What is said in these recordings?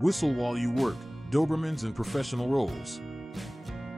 Whistle while you work, Dobermans and professional roles.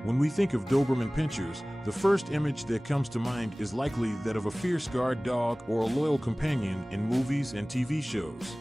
When we think of Doberman pinschers, the first image that comes to mind is likely that of a fierce guard dog or a loyal companion in movies and TV shows.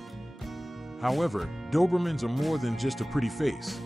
However, Dobermans are more than just a pretty face.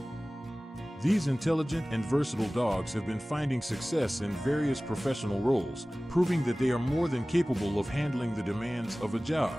These intelligent and versatile dogs have been finding success in various professional roles, proving that they are more than capable of handling the demands of a job.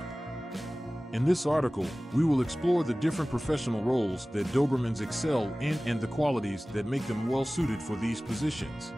In this article, we will explore the different professional roles that Dobermans excel in and the qualities that make them well suited for these positions.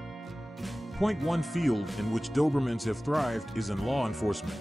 Point one field in which Dobermans have thrived is in law enforcement.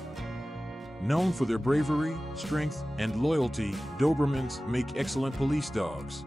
Known for their bravery, strength, and loyalty, Dobermans make excellent police dogs.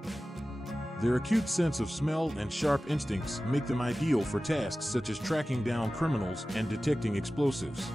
Their acute sense of smell and sharp instincts make them ideal for tasks such as tracking down criminals and detecting explosives.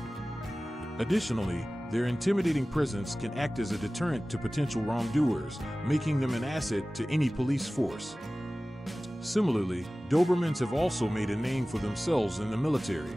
Additionally, their intimidating presence can act as a deterrent to potential wrongdoers, making them an asset to any police force. Similarly, Dobermans have also made a name for themselves in the military.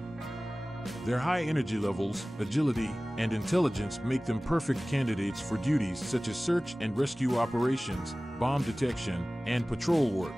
Their high energy levels, agility, and intelligence make them perfect candidates for duties such as search and rescue operations, bomb detection, and patrol work.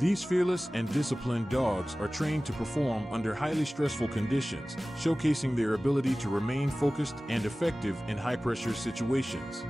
These fearless and disciplined dogs are trained to perform under highly stressful conditions, showcasing their ability to remain focused and effective in high-pressure situations.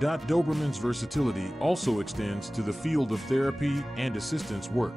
Doberman's versatility also extends to the field of therapy and assistance work.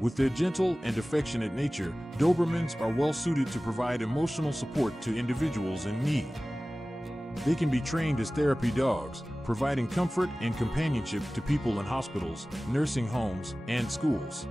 With their gentle and affectionate nature, Dobermans are well suited to provide emotional support to individuals in need. They can be trained as therapy dogs, providing comfort and companionship to people in hospitals, nursing homes, and schools.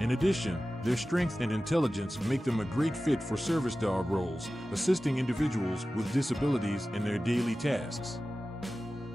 In addition, their strength and intelligence make them a great fit for service dog roles, assisting individuals with disabilities in their daily tasks.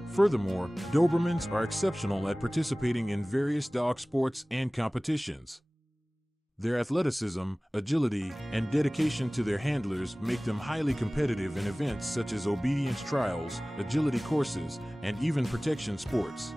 Furthermore, Dobermans are exceptional at participating in various dog sports and competitions. Their athleticism, agility, and dedication to their handlers make them highly competitive in events such as obedience trials, agility courses, and even protection sports.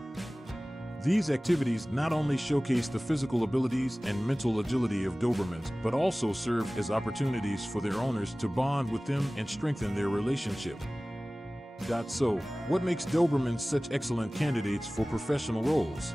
These activities not only showcase the physical abilities and mental agility of Dobermans, but also serve as opportunities for their owners to bond with them and strengthen their relationship. So, what makes Dobermans such excellent candidates for professional roles?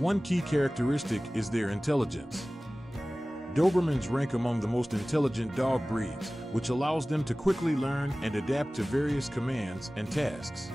One key characteristic is their intelligence. Dobermans rank among the most intelligent dog breeds, which allows them to quickly learn and adapt to various commands and tasks.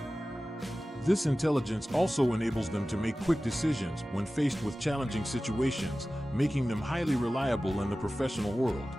This intelligence also enables them to make quick decisions when faced with challenging situations, making them highly reliable in the professional world.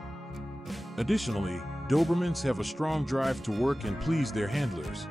Additionally, Dobermans have a strong drive to work and please their handlers.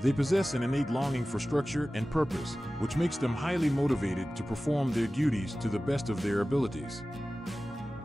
They possess an innate longing for structure and purpose, which makes them highly motivated to perform their duties to the best of their abilities.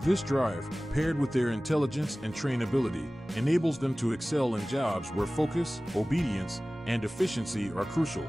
This drive, paired with their intelligence and trainability, enables them to excel in jobs where focus, obedience, and efficiency are crucial.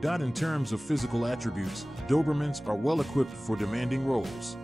Dot in terms of physical attributes, Dobermans are well equipped for demanding roles.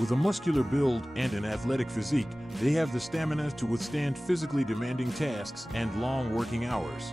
With a muscular build and an athletic physique, they have the stamina to withstand physically demanding tasks and long working hours.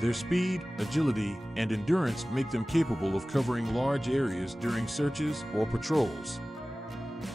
Their speed, agility, and endurance make them capable of covering large areas during searches or patrols.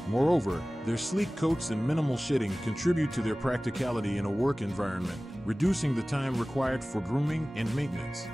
Moreover, their sleek coats and minimal shedding contribute to their practicality in a work environment, reducing the time required for grooming and maintenance.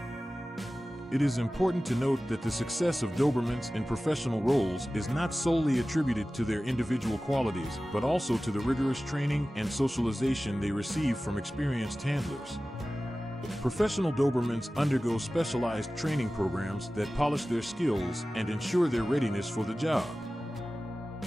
It is important to note that the success of Dobermans in professional roles is not solely attributed to their individual qualities, but also to the rigorous training and socialization they receive from experienced handlers. Professional Dobermans undergo specialized training programs that polish their skills and ensure their readiness for the job.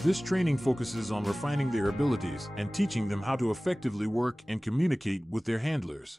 This training focuses on refining their abilities and teaching them how to effectively work and communicate with their handlers.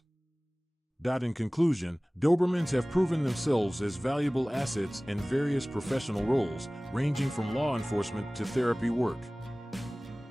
In conclusion, Dobermans have proven themselves as valuable assets in various professional roles, ranging from law enforcement to therapy work.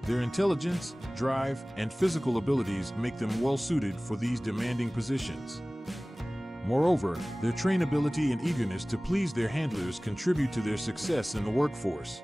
Their intelligence, drive, and physical abilities make them well suited for these demanding positions. Moreover, their trainability and eagerness to please their handlers contribute to their success in the workforce.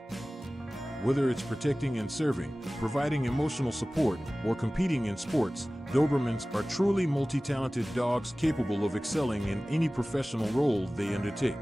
Whether it's protecting and serving, providing emotional support, or competing in sports, Dobermans are truly multi-talented dogs capable of excelling in any professional role they undertake.